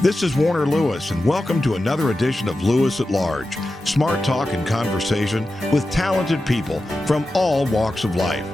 This is Warner Lewis, and welcome to another edition of Lewis at Large smart talk and conversation with talented people from all walks of life.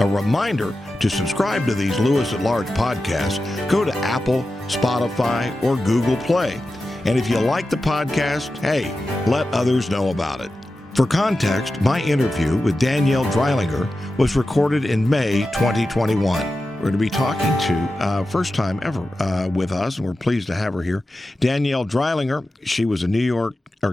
A reminder to subscribe to these Lewis at Large podcasts, go to Apple, Spotify, or Google Play. And if you like the podcast, hey, let others know about it. For context, my interview with Danielle Dreilinger was recorded in May 2021. We're going to be talking to, uh, first time ever uh, with us, and we're pleased to have her here. Danielle Dreilinger, she was a New York, or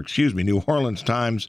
excuse me, New Orleans Times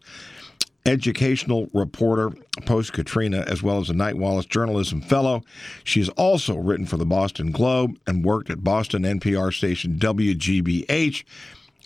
educational reporter post Katrina, as well as a Knight Wallace Journalism Fellow. She's also written for the Boston Globe and worked at Boston NPR station WGBH.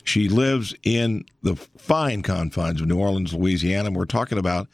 She lives in the fine confines of New Orleans, Louisiana. And we're talking about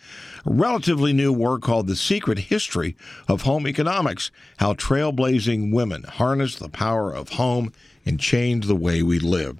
a relatively new work called The Secret History of Home Economics How Trailblazing Women Harness the Power of Home and Change the Way We Live.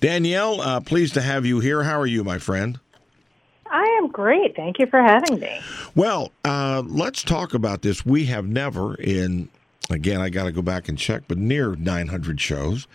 Danielle, uh, pleased to have you here. How are you, my friend? I am great. Thank you for having me. Well, uh, let's talk about this. We have never, in, again, I got to go back and check, but near 900 shows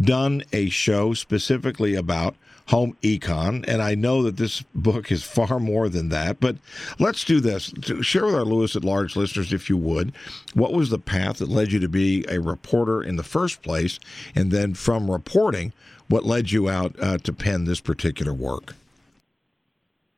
done a show specifically about home econ, and I know that this book is far more than that. But let's do this. Share with our Lewis at Large listeners, if you would, what was the path that led you to be a reporter in the first place, and then from reporting, what led you out uh, to pen this particular work?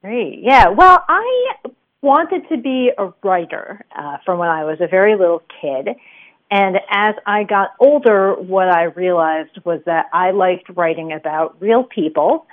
Great. Yeah. Well, I wanted to be a writer uh, from when I was a very little kid. And as I got older, what I realized was that I liked writing about real people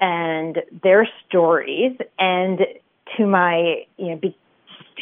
and their stories. And to my, you know, be,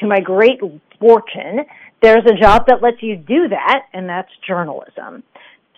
to my great fortune, there's a job that lets you do that, and that's journalism.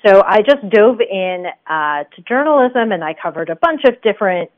So I just dove in uh, to journalism, and I covered a bunch of different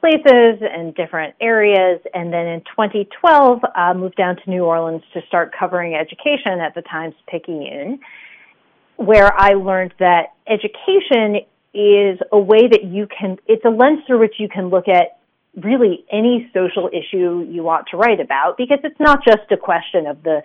places and different areas. And then in 2012, uh, moved down to New Orleans to start covering education at the Times Picayune, where I learned that education is a way that you can, it's a lens through which you can look at really any social issue you want to write about because it's not just a question of the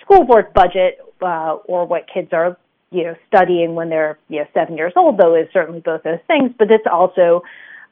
school board budget uh, or what kids are you know studying when they're you know seven years old though is certainly both those things but it's also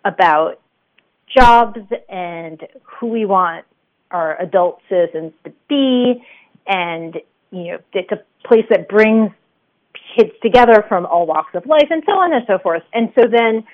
about jobs and who we want our adult citizens to be. And, you know, it's a place that brings kids together from all walks of life and so on and so forth. And so then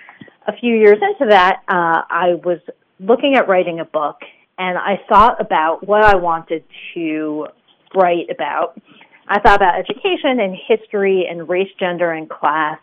a few years into that, uh, I was looking at writing a book and I thought about what I wanted to write about. I thought about education and history and race, gender, and class.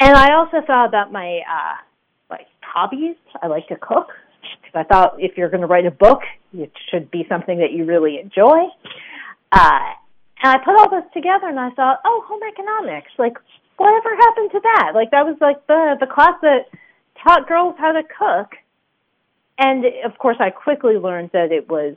And I also thought about my uh, hobbies. I like to cook. I thought if you're going to write a book, it should be something that you really enjoy. Uh, and I put all this together, and I thought, oh, home economics. Like, whatever happened to that? Like, that was like the the class that taught girls how to cook. And of course, I quickly learned that it was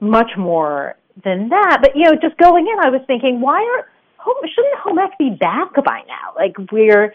much more than that. But you know, just going in, I was thinking, why are home, shouldn't home ec be back by now? Like, we're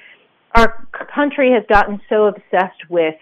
our country has gotten so obsessed with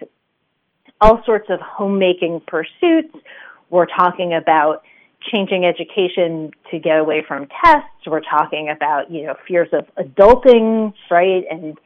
all sorts of homemaking pursuits. We're talking about changing education to get away from tests. We're talking about, you know, fears of adulting, right? And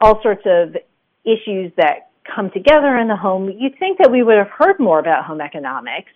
all sorts of issues that come together in the home. You'd think that we would have heard more about home economics.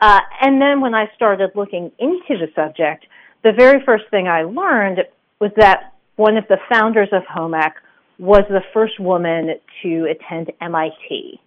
Uh, and then when I started looking into the subject, the very first thing I learned was that one of the founders of home ec was the first woman to attend MIT.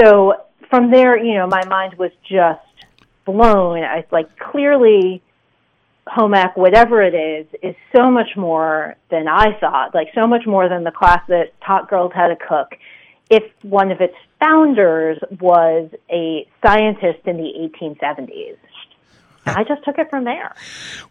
So from there, you know, my mind was just blown. I like clearly home ec, whatever it is, is so much more than I thought, like so much more than the class that taught girls how to cook. If one of its founders was a scientist in the 1870s. I just took it from there.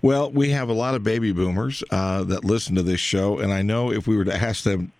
Well, we have a lot of baby boomers uh, that listen to this show, and I know if we were to ask them,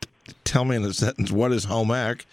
tell me in a sentence, what is home ec?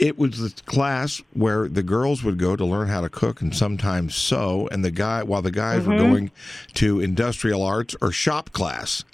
It was the class where the girls would go to learn how to cook and sometimes sew, and the guy while the guys mm-hmm. were going to industrial arts or shop class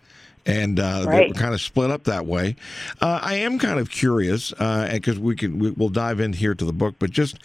and uh, right. they were kind of split up that way. Uh, I am kind of curious because uh, we can we, will dive in here to the book, but just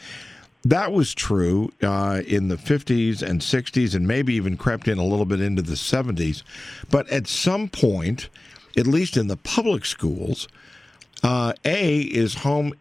that was true uh, in the 50s and 60s, and maybe even crept in a little bit into the 70s. But at some point, at least in the public schools, uh, a is home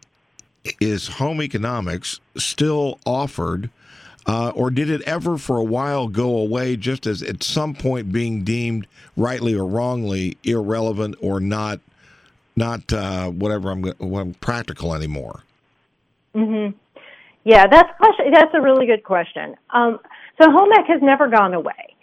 is home economics still offered, uh, or did it ever for a while go away, just as at some point being deemed rightly or wrongly irrelevant or not not uh, whatever I'm, what I'm practical anymore? Mm-hmm. Yeah, that's question. That's a really good question. Um, so home ec has never gone away.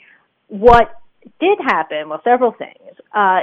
What did happen? Well, several things. Uh,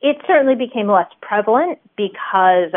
it certainly became less prevalent because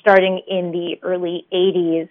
starting in the early 80s,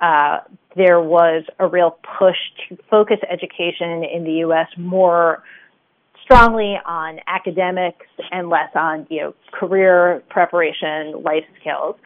uh, there was a real push to focus education in the U.S. more strongly on academics and less on you know career preparation, life skills.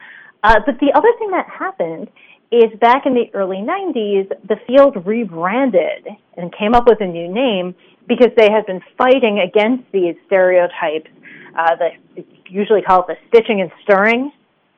Uh, but the other thing that happened is back in the early 90s, the field rebranded and came up with a new name because they had been fighting against these stereotypes. Uh, the usually call it the stitching and stirring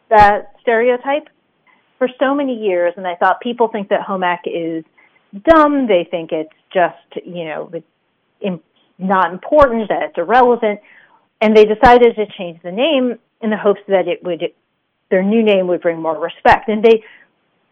that stereotype for so many years, and I thought people think that home ec is dumb. They think it's just you know not important, that it's irrelevant, and they decided to change the name in the hopes that it would their new name would bring more respect. And they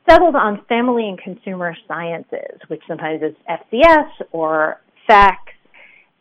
settled on family and consumer sciences, which sometimes is FCS or FACS,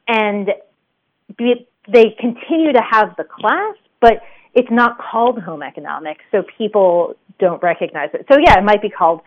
and they continue to have the class, but it's not called home economics, so people don't recognize it. So yeah, it might be called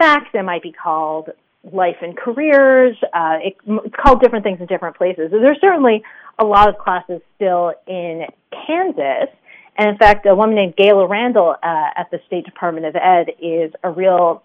FACS, it might be called life and careers. Uh, it, it's called different things in different places. So there's certainly a lot of classes still in Kansas and in fact, a woman named Gayla Randel uh, at the State Department of Ed is a real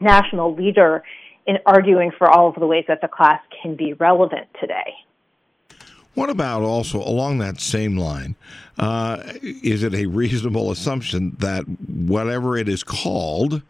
national leader in arguing for all of the ways that the class can be relevant today. What about also along that same line? Uh, is it a reasonable assumption that whatever it is called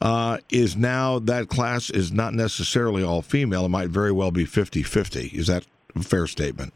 uh, is now that class is not necessarily all female? It might very well be 50 50. Is that a fair statement?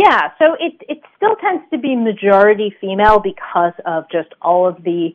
Yeah, so it it still tends to be majority female because of just all of the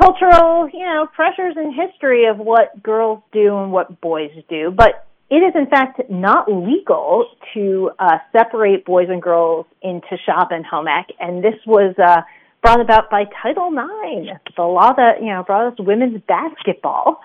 cultural, you know, pressures and history of what girls do and what boys do. But it is in fact not legal to uh, separate boys and girls into shop and home ec, and this was uh, brought about by Title IX, the law that you know brought us women's basketball.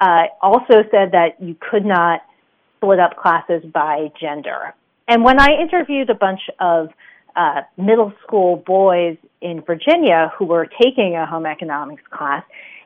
Uh, also said that you could not split up classes by gender. And when I interviewed a bunch of uh, middle school boys in Virginia who were taking a home economics class,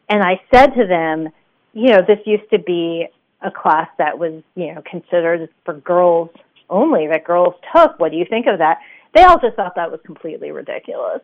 and I said to them, you know, this used to be a class that was, you know, considered for girls only, that girls took. What do you think of that? They all just thought that was completely ridiculous.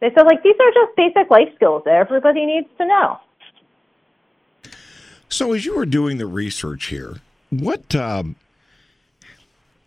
They said, like, these are just basic life skills that everybody needs to know. So, as you were doing the research here, what um,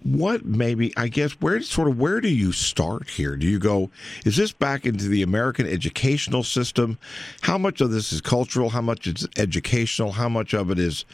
what maybe I guess where sort of where do you start here? Do you go is this back into the American educational system? How much of this is cultural? How much is educational? How much of it is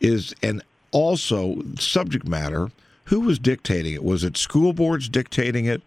is and also subject matter? Who was dictating it? Was it school boards dictating it?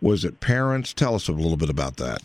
Was it parents? Tell us a little bit about that.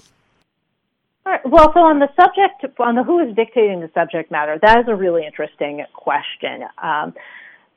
All right. Well, so on the subject, on the who is dictating the subject matter, that is a really interesting question um,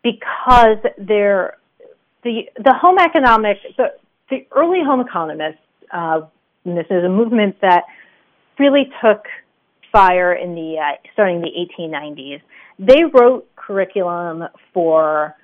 because there the the home economics, the, the early home economists, uh, this is a movement that really took fire in the uh, starting the 1890s. They wrote curriculum for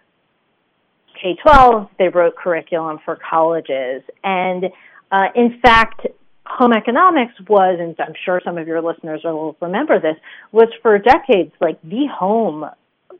K-12. They wrote curriculum for colleges, and uh, in fact, home economics was, and I'm sure some of your listeners will remember this, was for decades like the home,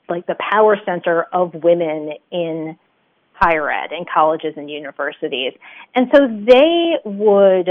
like the power center of women in higher ed in colleges and universities. And so they would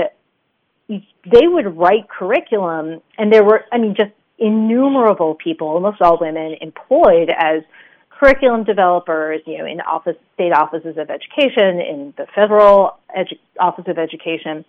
they would write curriculum and there were I mean just innumerable people, almost all women employed as curriculum developers, you know, in office state offices of education, in the federal edu- office of education.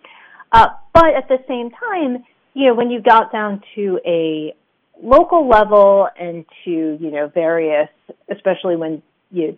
Uh, but at the same time, you know, when you got down to a local level and to you know various, especially when you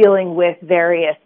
dealing with various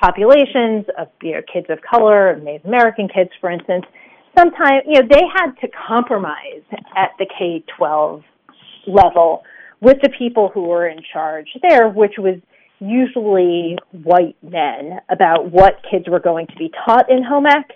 populations of you know kids of color, Native American kids, for instance. Sometimes you know they had to compromise at the K-12 level with the people who were in charge there, which was usually white men, about what kids were going to be taught in home ec.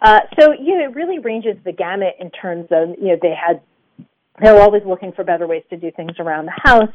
Uh, so, you know, it really ranges the gamut in terms of, you know, they had, they were always looking for better ways to do things around the house.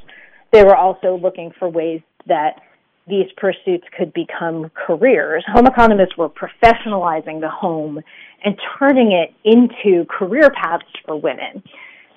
They were also looking for ways that these pursuits could become careers. Home economists were professionalizing the home and turning it into career paths for women.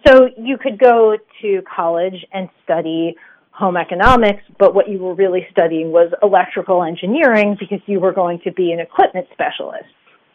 So you could go to college and study home economics, but what you were really studying was electrical engineering because you were going to be an equipment specialist.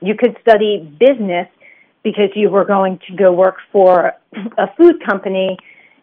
You could study business because you were going to go work for a food company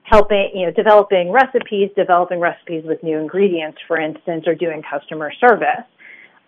helping, you know, developing recipes, developing recipes with new ingredients, for instance, or doing customer service.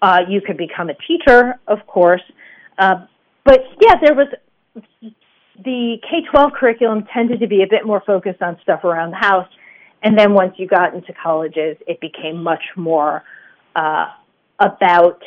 Uh, you could become a teacher, of course. Uh, but yeah, there was the K 12 curriculum tended to be a bit more focused on stuff around the house. And then once you got into colleges, it became much more uh, about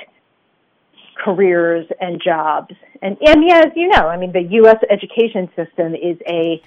careers and jobs. And, and yeah, as you know, I mean, the U.S. education system is a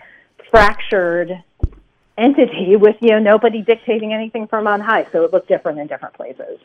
fractured entity with you know nobody dictating anything from on high. So it looked different in different places.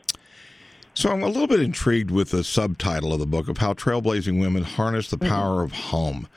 So I'm a little bit intrigued with the subtitle of the book of how trailblazing women harness the mm-hmm. power mm-hmm. of home.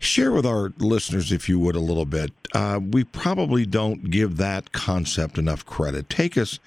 Share with our listeners, if you would, a little bit. Uh, we probably don't give that concept enough credit. Take us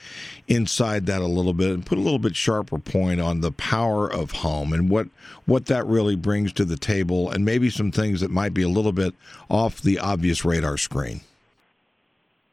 inside that a little bit and put a little bit sharper point on the power of home and what what that really brings to the table, and maybe some things that might be a little bit off the obvious radar screen.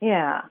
Yeah.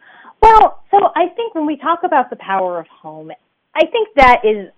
Well, so I think when we talk about the power of home, I think that is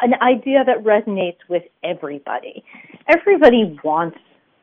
an idea that resonates with everybody. Everybody wants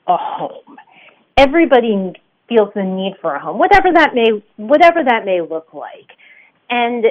a home. Everybody feels the need for a home, whatever that may whatever that may look like. And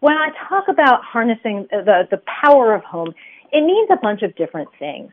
when I talk about harnessing the, the power of home, it means a bunch of different things.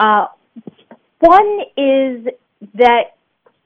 Uh, one is that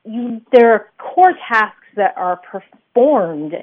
you, there are core tasks that are performed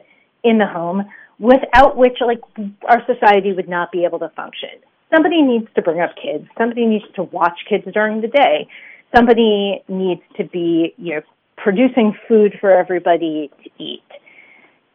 in the home without which like our society would not be able to function. Somebody needs to bring up kids. Somebody needs to watch kids during the day. Somebody needs to be, you know, producing food for everybody to eat.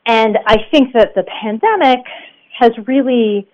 And I think that the pandemic has really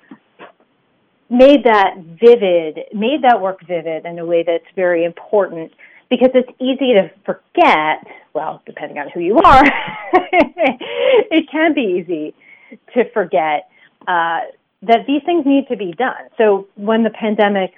made that vivid, made that work vivid in a way that's very important because it's easy to forget, well, depending on who you are, it can be easy to forget uh, that these things need to be done. So when the pandemic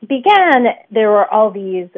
began, there were all these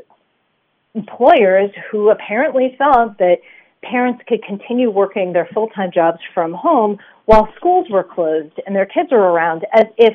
employers who apparently felt that parents could continue working their full time jobs from home while schools were closed and their kids were around as if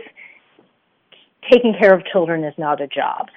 taking care of children is not a job.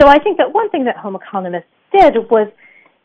So I think that one thing that home economists did was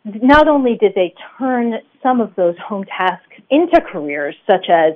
not only did they turn some of those home tasks into careers, such as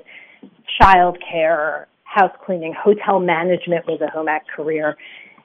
child care, house cleaning, hotel management was a home ec career,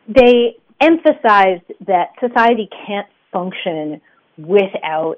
they emphasized that society can't function without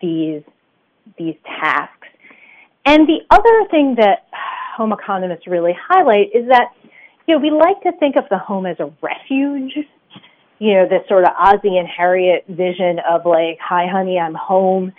these these tasks. And the other thing that home economists really highlight is that you know we like to think of the home as a refuge you know, this sort of Ozzie and Harriet vision of like, hi, honey, I'm home,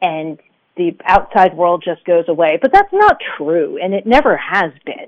and the outside world just goes away. But that's not true, and it never has been.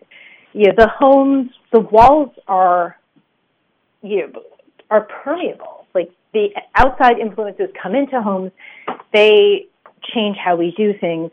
You know, the homes, the walls are, you know, are permeable. Like the outside influences come into homes, they change how we do things,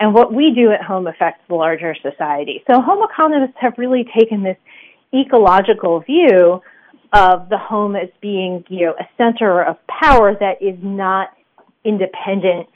and what we do at home affects the larger society. So home economists have really taken this ecological view of the home as being, you know, a center of power that is not independent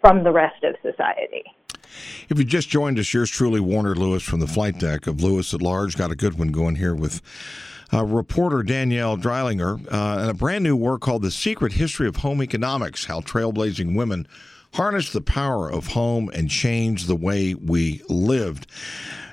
from the rest of society. If you just joined us, yours truly, Warner Lewis from the flight deck of Lewis at Large. Got a good one going here with uh, reporter Danielle Dreilinger uh, and a brand new work called The Secret History of Home Economics How Trailblazing Women Harnessed the Power of Home and Changed the Way We Lived.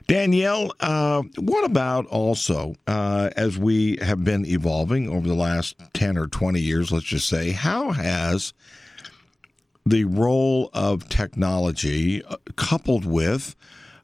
Danielle, uh, what about also, uh, as we have been evolving over the last 10 or 20 years, let's just say, how has the role of technology uh, coupled with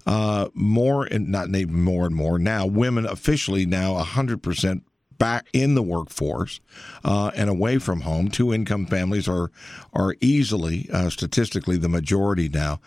uh, more and not more and more now, women officially now 100% back in the workforce uh, and away from home. Two income families are are easily uh, statistically the majority now.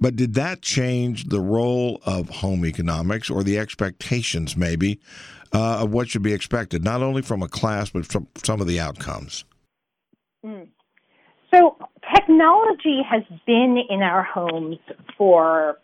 But did that change the role of home economics or the expectations, maybe, uh, of what should be expected, not only from a class, but from some of the outcomes? Mm. So, technology has been in our homes for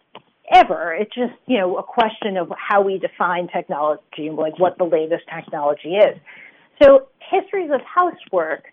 ever. It's just, you know, a question of how we define technology and like what the latest technology is. So histories of housework,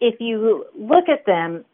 if you look at them,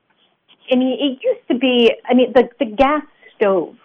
I mean, it used to be, I mean, the, the gas stove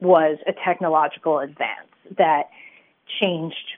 was a technological advance that changed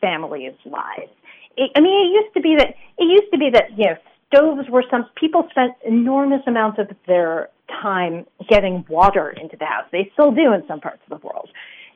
families' lives. It, I mean, it used to be that, it used to be that, you know, stoves were some, people spent enormous amounts of their time getting water into the house. They still do in some parts of the world.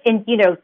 And, you know,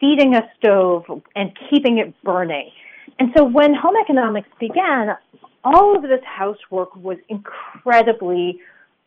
feeding a stove and keeping it burning. And so when home economics began, all of this housework was incredibly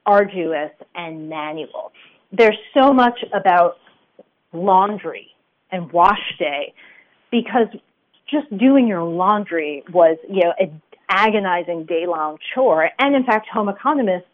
arduous and manual. There's so much about laundry and wash day because just doing your laundry was, you know, an agonizing day long chore. And in fact, home economists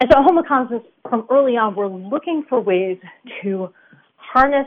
and so home economists from early on were looking for ways to harness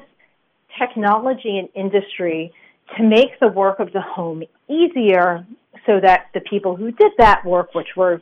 technology and industry to make the work of the home easier so that the people who did that work, which were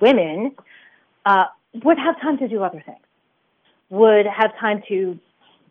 women, uh, would have time to do other things, would have time to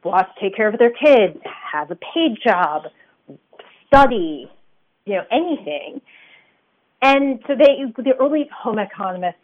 watch, take care of their kids, have a paid job, study, you know, anything. And so they, the early home economists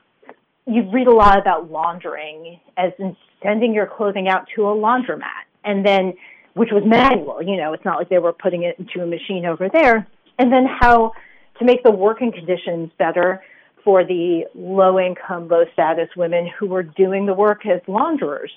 you read a lot about laundering as in sending your clothing out to a laundromat and then which was manual you know it's not like they were putting it into a machine over there and then how to make the working conditions better for the low income low status women who were doing the work as launderers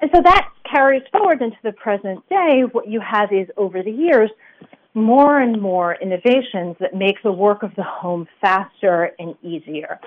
and so that carries forward into the present day what you have is over the years more and more innovations that make the work of the home faster and easier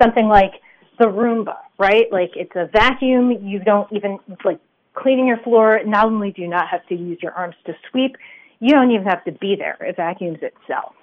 something like the Roomba, right? Like it's a vacuum. You don't even like cleaning your floor. Not only do you not have to use your arms to sweep, you don't even have to be there. It vacuums itself.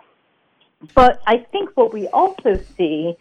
But I think what we also see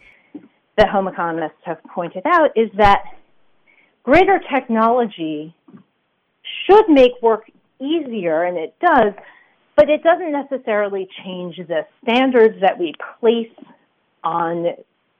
that home economists have pointed out is that greater technology should make work easier, and it does, but it doesn't necessarily change the standards that we place on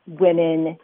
women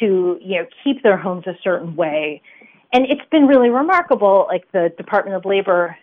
to you know keep their homes a certain way. And it's been really remarkable, like the Department of Labor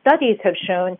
studies have shown,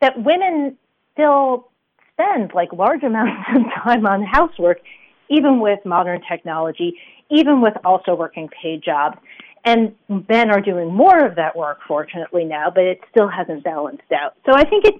that women still spend like large amounts of time on housework, even with modern technology, even with also working paid jobs. And men are doing more of that work, fortunately, now, but it still hasn't balanced out. So I think it,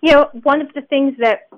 you know, one of the things that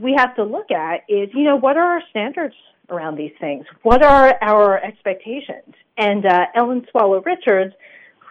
we have to look at is, you know, what are our standards around these things? What are our expectations? And uh, Ellen Swallow Richards,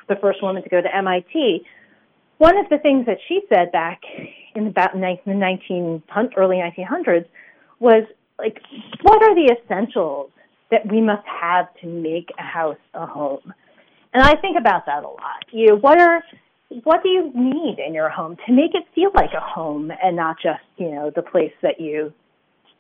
the first woman to go to MIT, one of the things that she said back in about the 19 early 1900s was like, what are the essentials that we must have to make a house a home? And I think about that a lot. You know, what are what do you need in your home to make it feel like a home and not just you know the place that you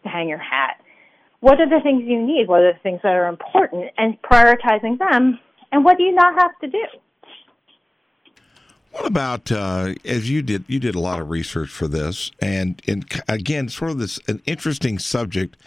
hang your hat? What are the things you need? What are the things that are important? And prioritizing them. And what do you not have to do? What about uh, as you did? You did a lot of research for this, and and again, sort of this an interesting subject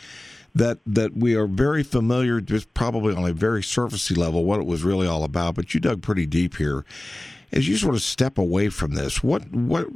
that that we are very familiar, just probably on a very surfacey level, what it was really all about. But you dug pretty deep here. As you sort of step away from this, what what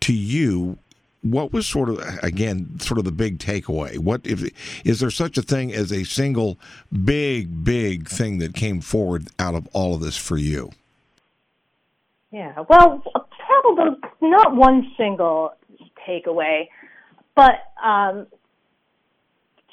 to you what was sort of again sort of the big takeaway? What if is there such a thing as a single big big thing that came forward out of all of this for you? Yeah well probably not one single takeaway but um,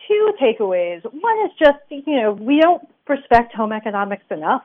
two takeaways. One is just you know we don't respect home economics enough.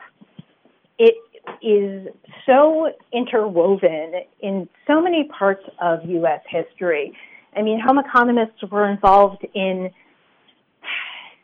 It is so interwoven in so many parts of U.S. history. I mean, home economists were involved in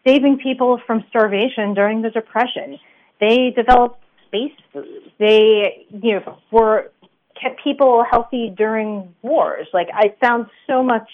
saving people from starvation during the Depression. They developed space food. They, you know, were kept people healthy during wars. Like I found so much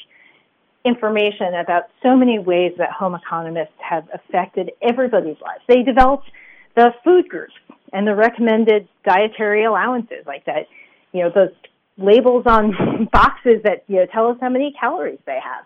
information about so many ways that home economists have affected everybody's lives. They developed the food groups and the recommended dietary allowances, like that, you know, those labels on boxes that you know tell us how many calories they have.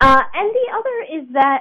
Uh, and the other is that,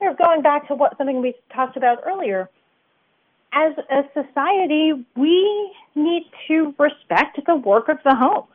you know, going back to what something we talked about earlier, as a society, we need to respect the work of the home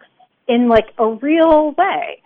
in like a real way.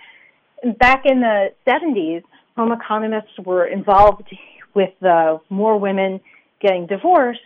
Back in the 70s, home economists were involved with uh, more women getting divorced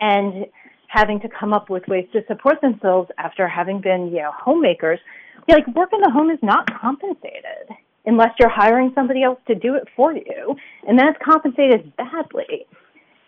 and having to come up with ways to support themselves after having been, you know, homemakers. Yeah, like work in the home is not compensated unless you're hiring somebody else to do it for you, and that's compensated badly.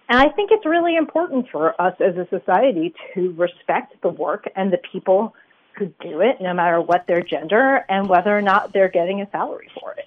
And I think it's really important for us as a society to respect the work and the people who do it, no matter what their gender and whether or not they're getting a salary for it.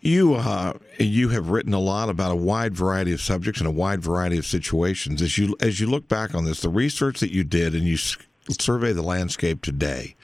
You uh, you have written a lot about a wide variety of subjects and a wide variety of situations. As you as you look back on this, the research that you did and you survey the landscape today,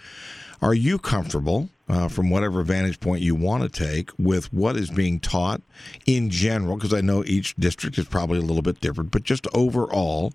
are you comfortable uh, from whatever vantage point you want to take with what is being taught in general? Because I know each district is probably a little bit different, but just overall,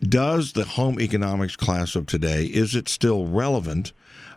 does the home economics class of today is it still relevant?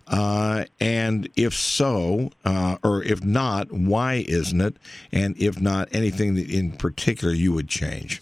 Uh, and if so, uh, or if not, why isn't it? And if not, anything that in particular you would change?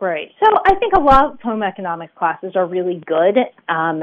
Right. So I think a lot of home economics classes are really good. Um,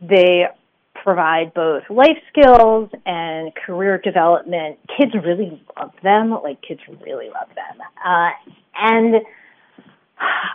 they provide both life skills and career development. Kids really love them. Like kids really love them. Uh, and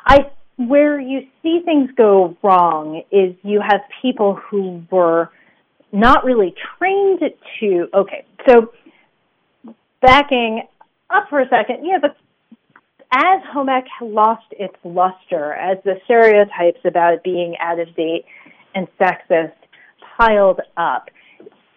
I where you see things go wrong is you have people who were not really trained to okay so backing up for a second yeah but as home ec lost its luster as the stereotypes about it being out of date and sexist piled up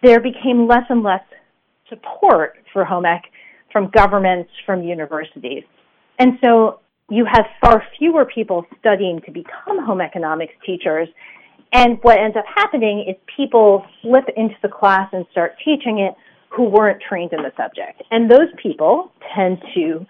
there became less and less support for home ec from governments from universities. And so you have far fewer people studying to become home economics teachers. And what ends up happening is people slip into the class and start teaching it who weren't trained in the subject. And those people tend to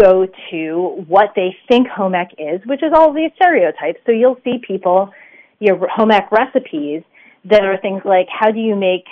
go to what they think home ec is, which is all these stereotypes. So you'll see people, your home ec recipes that are things like how do you make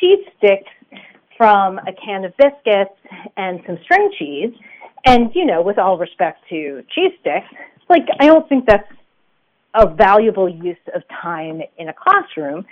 cheese sticks from a can of biscuits and some string cheese and, you know, with all respect to cheese sticks, like, I don't think that's a valuable use of time in a classroom.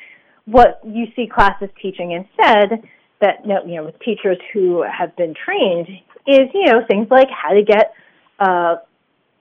What you see classes teaching instead, that, you know, with teachers who have been trained, is, you know, things like how to get a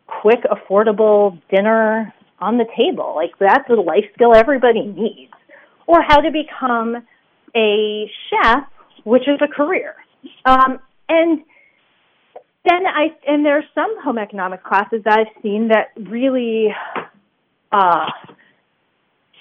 quick, affordable dinner on the table. Like, that's a life skill everybody needs. Or how to become a chef, which is a career. Um, and then I and there are some home economics classes that I've seen that really uh,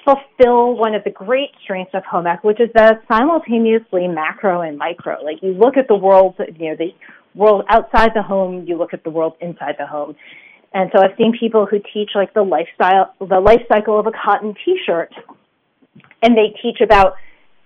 fulfill one of the great strengths of home ec, which is that simultaneously macro and micro. Like you look at the world, you know, the world outside the home, you look at the world inside the home. And so I've seen people who teach like the lifestyle, the life cycle of a cotton T-shirt, and they teach about,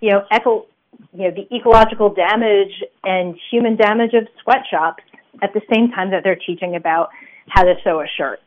you know, eco, you know, the ecological damage and human damage of sweatshops at the same time that they're teaching about how to sew a shirt.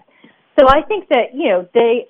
So I think that, you know, they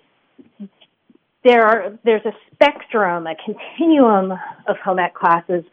there are there's a spectrum, a continuum of home ec classes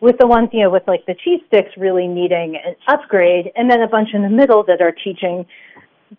with the ones, you know, with like the cheese sticks really needing an upgrade, and then a bunch in the middle that are teaching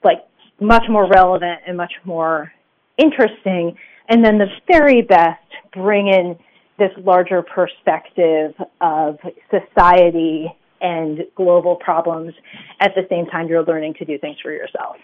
like much more relevant and much more interesting. And then the very best bring in this larger perspective of society and global problems at the same time you're learning to do things for yourself.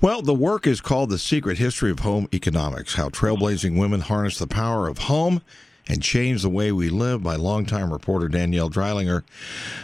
Well, the work is called The Secret History of Home Economics How Trailblazing Women Harness the Power of Home and Change the Way We Live by longtime reporter Danielle Dreilinger.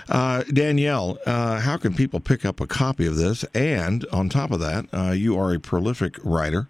Uh, Danielle, uh, how can people pick up a copy of this? And on top of that, uh, you are a prolific writer,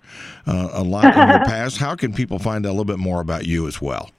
uh, a lot in your past. How can people find out a little bit more about you as well?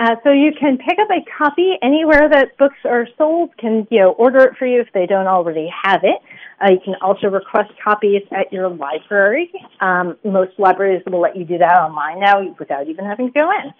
Uh, so you can pick up a copy anywhere that books are sold. Can you know order it for you if they don't already have it. Uh, you can also request copies at your library. Um, most libraries will let you do that online now without even having to go in.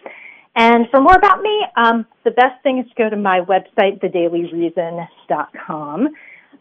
And for more about me, um, the best thing is to go to my website, thedailyreason.com,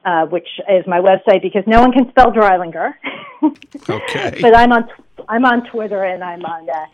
uh, which is my website because no one can spell Dreilinger. okay. but I'm on I'm on Twitter and I'm on uh,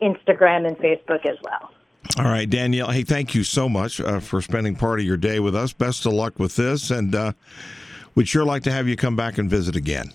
Instagram and Facebook as well. All right, Danielle. Hey, thank you so much uh, for spending part of your day with us. Best of luck with this, and uh, we'd sure like to have you come back and visit again.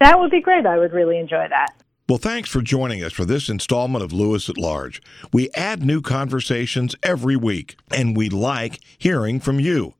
That would be great. I would really enjoy that. Well, thanks for joining us for this installment of Lewis at Large. We add new conversations every week, and we like hearing from you.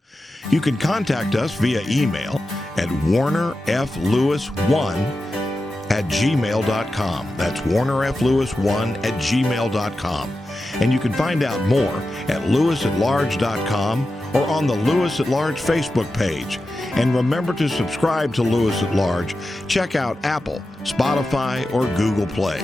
You can contact us via email at warnerflewis1 at gmail.com. That's warnerflewis1 at gmail.com. And you can find out more at lewisatlarge.com or on the Lewis at Large Facebook page. And remember to subscribe to Lewis at Large. Check out Apple, Spotify, or Google Play.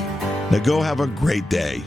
Now go have a great day.